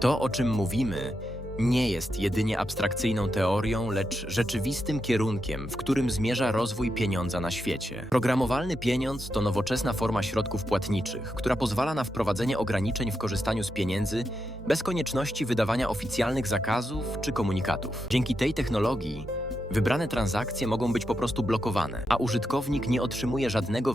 To, o czym mówimy, nie jest jedynie abstrakcyjną teorią, lecz rzeczywistym kierunkiem, w którym zmierza rozwój pieniądza na świecie. Programowalny pieniądz to nowoczesna forma środków płatniczych, która pozwala na wprowadzenie ograniczeń w korzystaniu z pieniędzy bez konieczności wydawania oficjalnych zakazów czy komunikatów. Dzięki tej technologii Wybrane transakcje mogą być po prostu blokowane, a użytkownik nie otrzymuje żadnego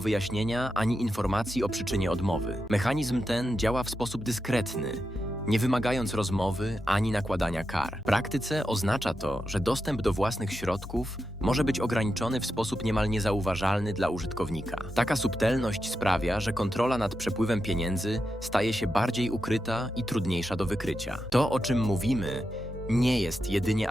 wyjaśnienia ani informacji o przyczynie odmowy. Mechanizm ten działa w sposób dyskretny, nie wymagając rozmowy ani nakładania kar. W praktyce oznacza to, że dostęp do własnych środków może być ograniczony w sposób niemal niezauważalny dla użytkownika. Taka subtelność sprawia, że kontrola nad przepływem pieniędzy staje się bardziej ukryta i trudniejsza do wykrycia. To, o czym mówimy, nie jest jedynie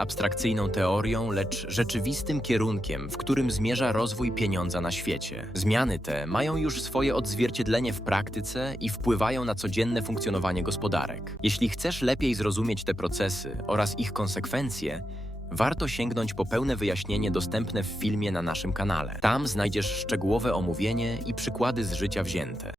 abstrakcyjną teorią, lecz rzeczywistym kierunkiem, w którym zmierza rozwój pieniądza na świecie. Zmiany te mają już swoje odzwierciedlenie w praktyce i wpływają na codzienne funkcjonowanie gospodarek. Jeśli chcesz lepiej zrozumieć te procesy oraz ich konsekwencje, warto sięgnąć po pełne wyjaśnienie dostępne w filmie na naszym kanale. Tam znajdziesz szczegółowe omówienie i przykłady z życia wzięte.